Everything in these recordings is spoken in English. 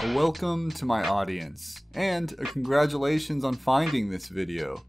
A welcome to my audience, and a congratulations on finding this video.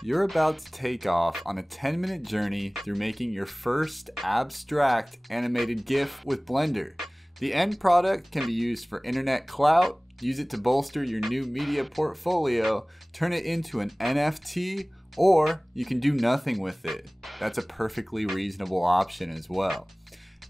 You're about to take off on a 10 minute journey through making your first abstract animated GIF with Blender. The end product can be used for internet clout, use it to bolster your new media portfolio, turn it into an NFT, or you can do nothing with it. That's a perfectly reasonable option as well.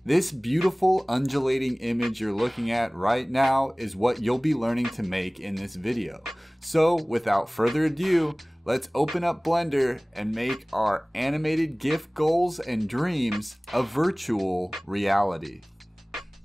This beautiful undulating image you're looking at right now is what you'll be learning to make in this video. So without further ado, let's open up Blender and make our animated GIF goals and dreams a virtual reality.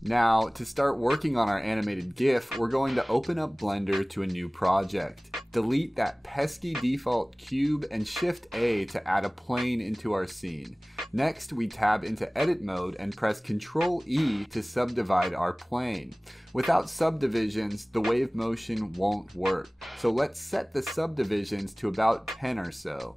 Now, to start working on our animated GIF, we're going to open up Blender to a new project. Delete that pesky default cube and Shift A to add a plane into our scene. Next, we tab into edit mode and press Ctrl E to subdivide our plane. Without subdivisions, the wave motion won't work. So let's set the subdivisions to about 10 or so.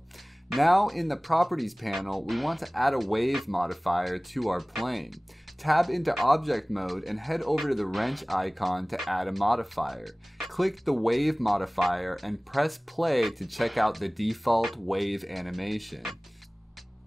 Now in the properties panel, we want to add a wave modifier to our plane. Tab into object mode and head over to the wrench icon to add a modifier. Click the wave modifier and press play to check out the default wave animation.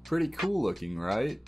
Pretty cool looking, right?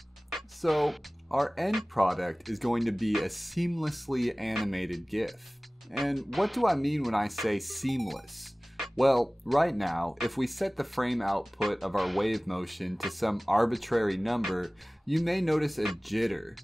So our end product is going to be a seamlessly animated GIF. And what do I mean when I say seamless? Well, right now, if we set the frame output of our wave motion to some arbitrary number, you may notice a jitter.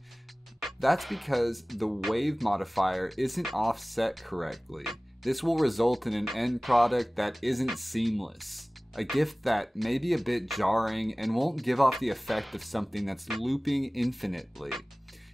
That's because the wave modifier isn't offset correctly. This will result in an end product that isn't seamless a gift that may be a bit jarring and won't give off the effect of something that's looping infinitely.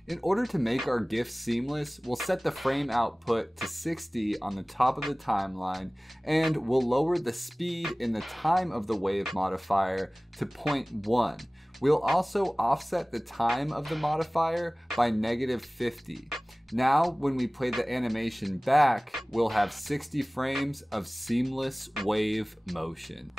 In order to make our GIF seamless, we'll set the frame output to 60 on the top of the timeline and we'll lower the speed in the time of the wave modifier to 0.1. We'll also offset the time of the modifier by negative 50. Now, when we play the animation back, we'll have 60 frames of seamless wave motion.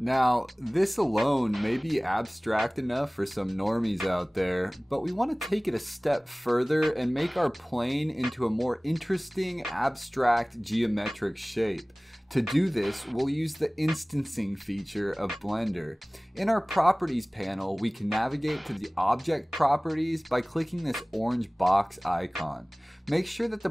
Now, this alone may be abstract enough for some normies out there, but we want to take it a step further and make our plane into a more interesting, abstract geometric shape. To do this, we'll use the instancing feature of Blender. In our properties panel, we can navigate to the object properties by clicking this orange box icon. Make sure that the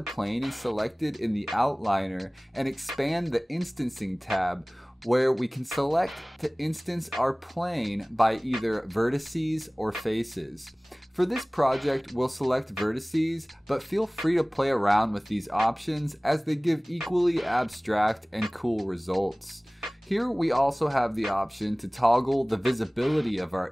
plane is selected in the outliner and expand the instancing tab where we can select to instance our plane by either vertices or faces. For this project, we'll select vertices, but feel free to play around with these options as they give equally abstract and cool results. Here we also have the option to toggle the visibility of our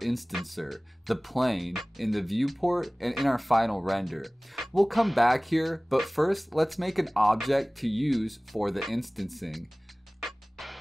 instancer, the plane, in the viewport and in our final render. We'll come back here, but first let's make an object to use for the instancing.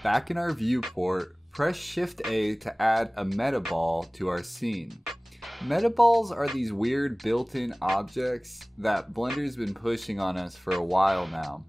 Back in our viewport, press Shift A to add a metaball to our scene. Metaballs are these weird built-in objects that Blender's been pushing on us for a while now.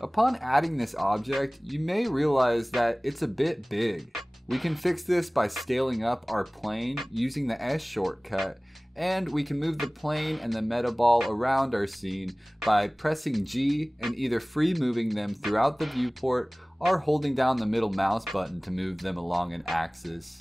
Upon adding this object, you may realize that it's a bit big. We can fix this by scaling up our plane using the S shortcut, and we can move the plane and the metaball around our scene by pressing G and either free moving them throughout the viewport or holding down the middle mouse button to move them along an axis.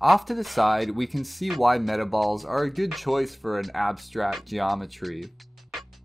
Off to the side, we can see why metaballs are a good choice for an abstract geometry.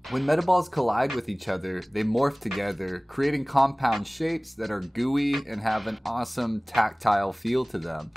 When metaballs collide with each other, they morph together, creating compound shapes that are gooey and have an awesome tactile feel to them.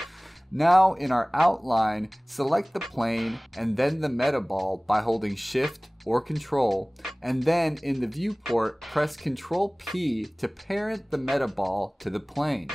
Now in our outline, select the plane and then the metaball by holding shift or control, and then in the viewport, press control P to parent the metaball to the plane.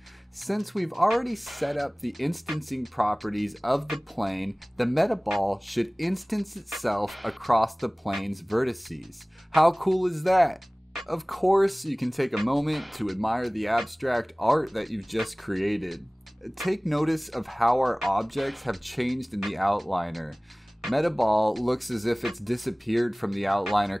Since we've already set up the instancing properties of the plane, the metaball should instance itself across the plane's vertices. How cool is that? Of course, you can take a moment to admire the abstract art that you've just created. Take notice of how our objects have changed in the outliner. Metaball looks as if it's disappeared from the outliner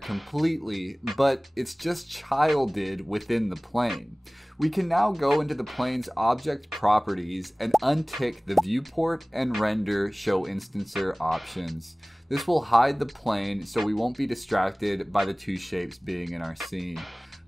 completely, but it's just childed within the plane. We can now go into the plane's object properties and untick the viewport and render show instancer options. This will hide the plane so we won't be distracted by the two shapes being in our scene.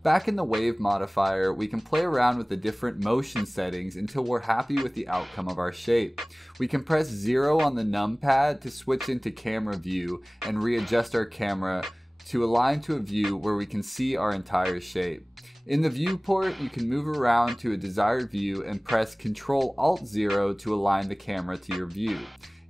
Back in the wave modifier, we can play around with the different motion settings until we're happy with the outcome of our shape. We can press 0 on the numpad to switch into camera view and readjust our camera to align to a view where we can see our entire shape. In the viewport, you can move around to a desired view and press Ctrl Alt 0 to align the camera to your view.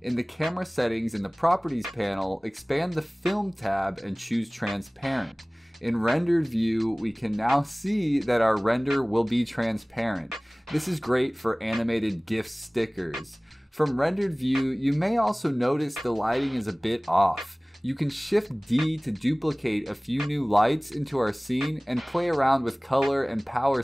In the camera settings in the properties panel, expand the film tab and choose transparent. In rendered view, we can now see that our render will be transparent. This is great for animated GIF stickers. From rendered view, you may also notice the lighting is a bit off. You can shift D to duplicate a few new lights into our scene and play around with color and power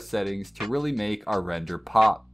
settings to really make our render pop.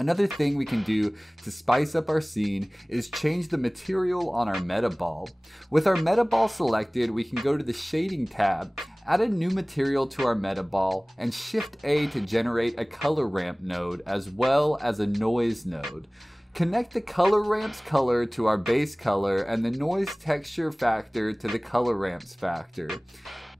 Another thing we can do to spice up our scene is change the material on our metaball. With our metaball selected, we can go to the shading tab, add a new material to our metaball, and shift A to generate a color ramp node as well as a noise node. Connect the color ramp's color to our base color and the noise texture factor to the color ramp's factor.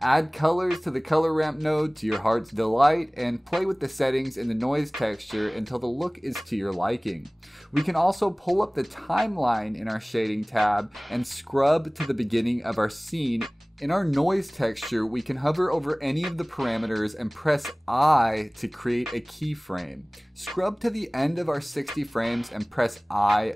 Add colors to the color ramp node to your heart's delight and play with the settings in the noise texture until the look is to your liking. We can also pull up the timeline in our shading tab and scrub to the beginning of our scene in our noise texture, we can hover over any of the parameters and press I to create a keyframe. Scrub to the end of our 60 frames and press I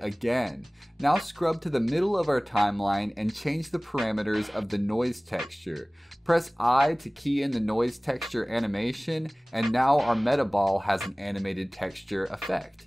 again. Now scrub to the middle of our timeline and change the parameters of the noise texture. Press I to key in the noise texture animation and now our metaball has an animated texture effect.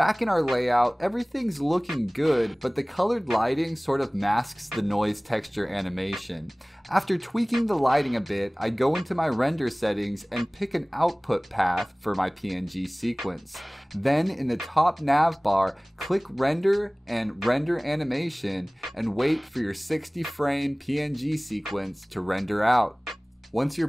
Back in our layout, everything's looking good, but the colored lighting sort of masks the noise texture animation. After tweaking the lighting a bit, I go into my render settings and pick an output path for my PNG sequence. Then in the top nav bar, click render and render animation and wait for your 60 frame PNG sequence to render out. Once your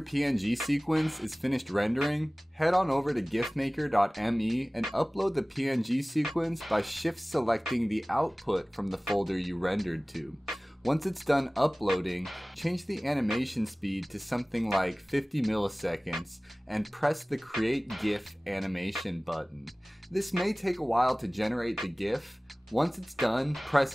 PNG sequence is finished rendering, head on over to gifmaker.me and upload the PNG sequence by shift selecting the output from the folder you rendered to. Once it's done uploading, change the animation speed to something like 50 milliseconds and press the Create GIF animation button. This may take a while to generate the GIF. Once it's done, press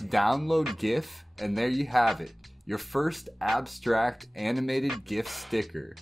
Download GIF and there you have it your first abstract animated GIF sticker.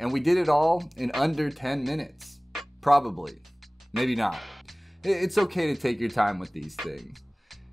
And we did it all in under 10 minutes. Probably. Maybe not. It's okay to take your time with these things.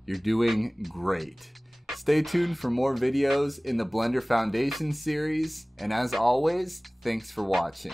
You're doing great. Stay tuned for more videos in the Blender Foundation series, and as always, thanks for watching.